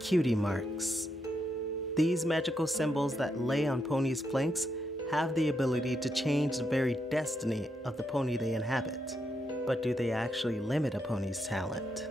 Cutie marks. These magical symbols that lay on ponies' flanks have the ability to change the very destiny of the pony they inhabit. But do they actually limit a pony's talent?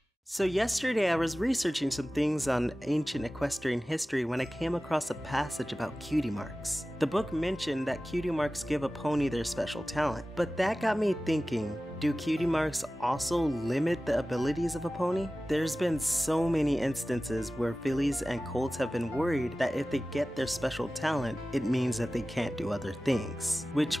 So, yesterday I was researching some things on ancient equestrian history when I came across a passage about cutie marks. The book mentioned that cutie marks give a pony their special talent, but that got me thinking do cutie marks also limit the abilities of a pony? There's been so many instances where fillies and colts have been worried that if they get their special talent, it means that they can't do other things. Which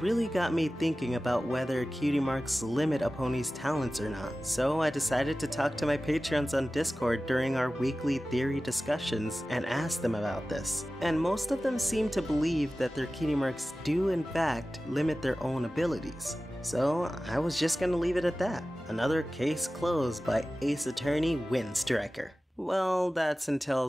really got me thinking about whether cutie marks limit a pony's talents or not. So I decided to talk to my patrons on Discord during our weekly theory discussions and ask them about this. And most of them seem to believe that their cutie marks do in fact limit their own abilities. So I was just gonna leave it at that. Another case closed by Ace Attorney Windstriker. Well, that's until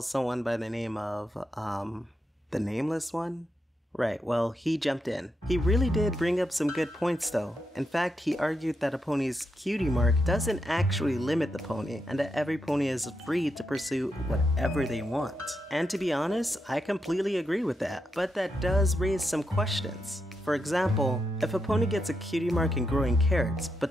someone by the name of, um, the Nameless One? Right, well, he jumped in. He really did bring up some good points though. In fact, he argued that a pony's cutie mark doesn't actually limit the pony, and that every pony is free to pursue whatever they want. And to be honest, I completely agree with that, but that does raise some questions. For example, if a pony gets a cutie mark in growing carrots, but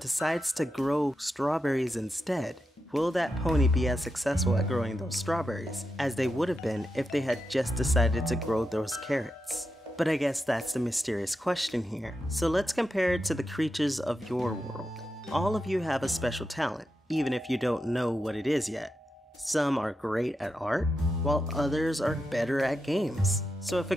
decides to grow strawberries instead, will that pony be as successful at growing those strawberries as they would have been if they had just decided to grow those carrots? But I guess that's the mysterious question here. So let's compare it to the creatures of your world. All of you have a special talent, even if you don't know what it is yet. Some are great at art, while others are better at games. So if a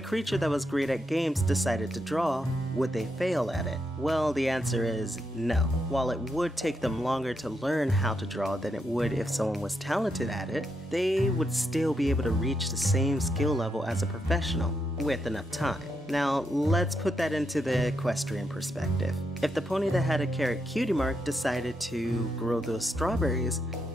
creature that was great at games decided to draw, would they fail at it? Well, the answer is no. While it would take them longer to learn how to draw than it would if someone was talented at it, they would still be able to reach the same skill level as a professional with enough time. Now, let's put that into the equestrian perspective. If the pony that had a carrot cutie mark decided to grow those strawberries,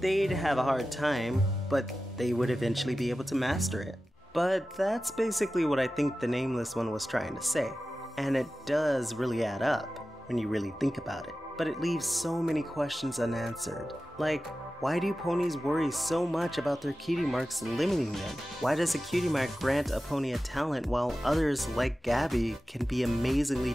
they'd have a hard time, but they would eventually be able to master it. But that's basically what I think the Nameless one was trying to say. And it does really add up when you really think about it. But it leaves so many questions unanswered. Like, why do ponies worry so much about their cutie marks limiting them? Why does a cutie mark grant a pony a talent while others, like Gabby, can be amazingly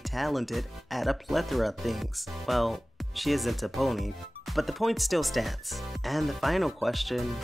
talented at a plethora of things? Well, she isn't a pony, but the point still stands. And the final question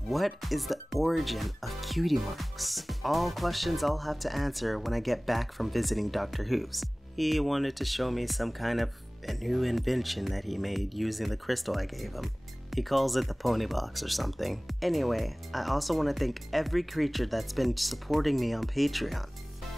what is the origin of cutie marks? All questions I'll have to answer when I get back from visiting Dr. Whooves. He wanted to show me some kind of a new invention that he made using the crystal I gave him. He calls it the pony box or something. Anyway, I also want to thank every creature that's been supporting me on Patreon,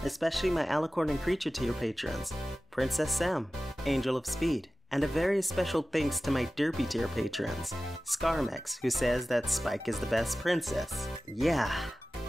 especially my Alicorn and Creature tier patrons, Princess Sam, Angel of Speed, and a very special thanks to my Derpy tier patrons, Skarmex, who says that Spike is the best princess. Yeah,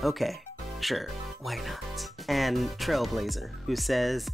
okay, sure, why not? And Trailblazer, who says,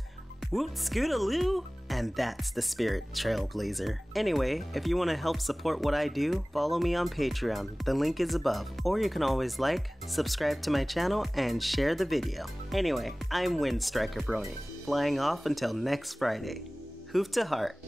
Woot Scootaloo! And that's the spirit, Trailblazer. Anyway, if you want to help support what I do, follow me on Patreon. The link is above. Or you can always like, subscribe to my channel, and share the video. Anyway, I'm Windstriker Brony, flying off until next Friday. Hoof to heart.